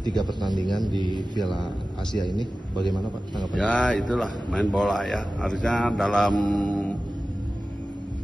tiga pertandingan di Piala Asia ini. Bagaimana Pak tanggapannya? Ya itulah main bola ya. Harusnya dalam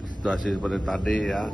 situasi seperti tadi ya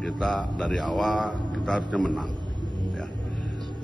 kita dari awal kita harusnya menang ya.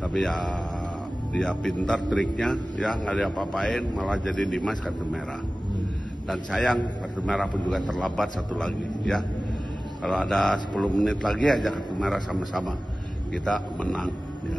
Tapi ya dia pintar triknya ya nggak ada apa-apain malah jadi Dimas kartu merah. Dan sayang kartu merah pun juga terlambat satu lagi ya. Kalau ada 10 menit lagi aja kartu merah sama-sama kita menang ya.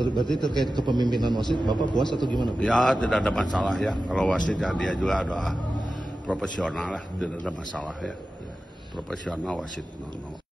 Berarti terkait kepemimpinan wasit, Bapak puas atau gimana? Ya tidak ada masalah ya. Kalau wasit ya dia juga ada profesional lah, tidak ada masalah ya. Profesional wasit. No, no.